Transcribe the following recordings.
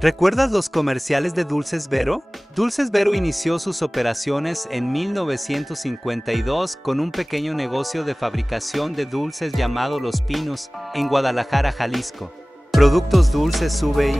¿Recuerdas los comerciales de Dulces Vero? Dulces Vero inició sus operaciones en 1952 con un pequeño negocio de fabricación de dulces llamado Los Pinos, en Guadalajara, Jalisco. Productos dulces sube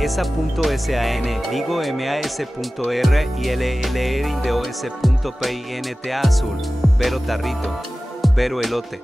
esa.san, digo mas.r y llrindeos.pinta azul, Vero tarrito, Vero elote,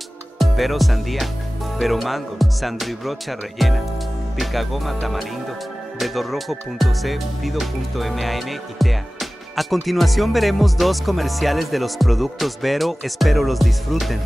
Vero sandía, Vero mango, sandribrocha rellena. Picagoma Tamarindo, Dedorrojo.c, Pido.man y TEA. A continuación veremos dos comerciales de los productos Vero, espero los disfruten.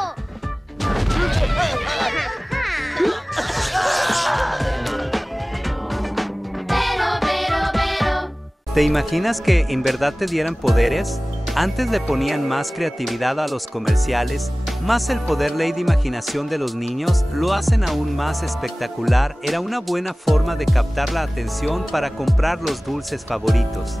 ¿Te imaginas que en verdad te dieran poderes? Antes le ponían más creatividad a los comerciales, más el poder ley de imaginación de los niños, lo hacen aún más espectacular, era una buena forma de captar la atención para comprar los dulces favoritos.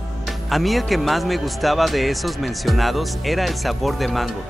A mí el que más me gustaba de esos mencionados era el sabor de mango.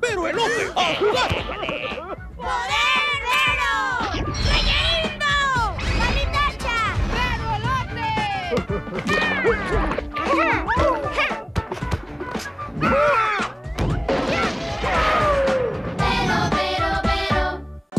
Pero elote,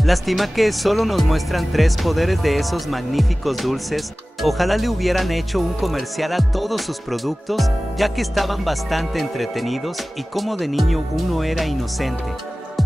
Lástima que solo nos muestran tres poderes de esos magníficos dulces. Ojalá le hubieran hecho un comercial a todos sus productos, ya que estaban bastante entretenidos y como de niño uno era inocente.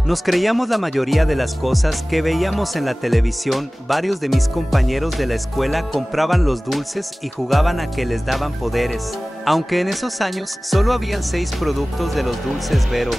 Nos creíamos la mayoría de las cosas que veíamos en la televisión, varios de mis compañeros de la escuela compraban los dulces y jugaban a que les daban poderes. Aunque en esos años solo habían seis productos de los dulces Vero,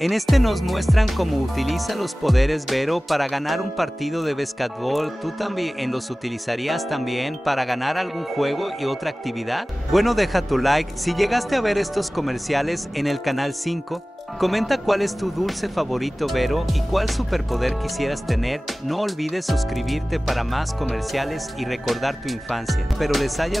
en este nos muestran cómo utiliza los poderes Vero para ganar un partido de basquetbol. ¿Tú también los utilizarías también para ganar algún juego y otra actividad? Bueno, deja tu like. Si llegaste a ver estos comerciales en el canal 5, Comenta cuál es tu dulce favorito Vero y cuál superpoder quisieras tener. No olvides suscribirte para más comerciales y recordar tu infancia. Pero les haya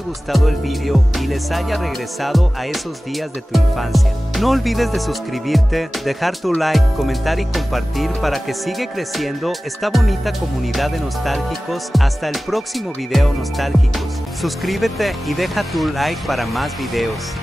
gustado el vídeo y les haya regresado a esos días de tu infancia. No olvides de suscribirte, dejar tu like, comentar y compartir para que siga creciendo esta bonita comunidad de nostálgicos. Hasta el próximo video nostálgicos. Suscríbete y deja tu like para más videos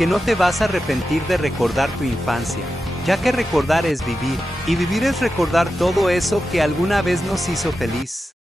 que no te vas a arrepentir de recordar tu infancia, ya que recordar es vivir, y vivir es recordar todo eso que alguna vez nos hizo feliz.